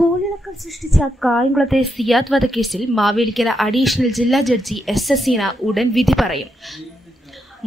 കോളിളക്കം സൃഷ്ടിച്ച കായംകുളത്തെ സിയാദ് വധക്കേസിൽ മാവേലിക്കര അഡീഷണൽ ജില്ലാ ജഡ്ജി എസ് എസ് സീന ഉടൻ വിധി പറയും.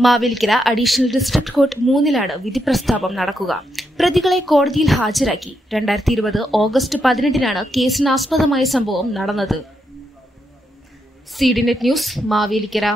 മാവേലിക്കര അഡീഷണൽ ഡിസ്ട്രിക്ട് കോർട്ട് മൂന്നിലാണ് വിധി പ്രസ്താവം നടക്കുക. പ്രതികളെ കോടതിയിൽ ഹാജരാക്കി. രണ്ടായിരത്തി ഇരുപത് ഓഗസ്റ്റ് പതിനെട്ടിനാണ് കേസിനാസ്പദമായ സംഭവം നടന്നത്. C D net news Mavelikkara.